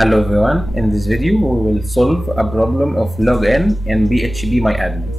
Hello everyone, in this video we will solve a problem of login in phpMyAdmin.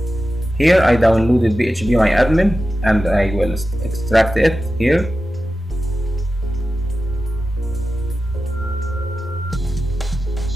Here I downloaded phpMyAdmin and I will extract it here.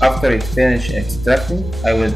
After it finish extracting, I will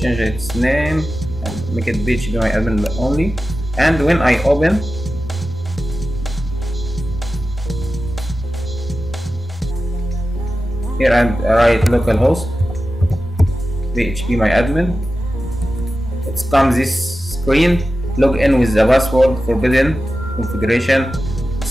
change its name and make it phpMyAdmin only. And when I open here and write localhost phpMyAdmin it comes this screen log in with the password forbidden configuration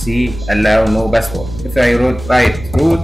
see allow no password. If I wrote write root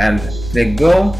and click go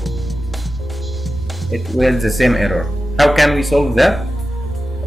it will the same error. How can we solve that?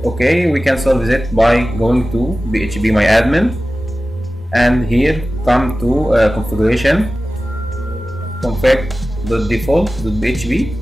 Okay we can solve it by going to phpMyAdmin and here come to uh, configuration config.default.php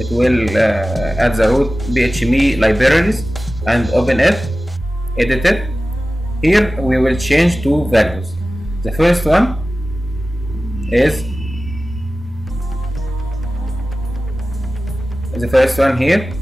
it will uh, add the root php libraries and open it edit it here we will change two values. The first one is the first one here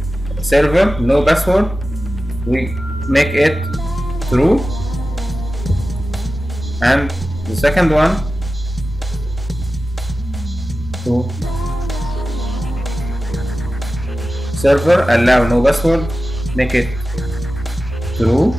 server no password. We make it true. And the second one to server allow no password. Make it true.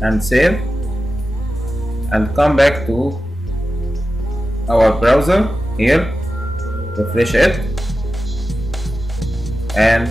And save. And come back to our browser here. Refresh it. And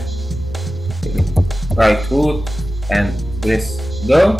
write root and press go.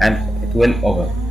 And it will open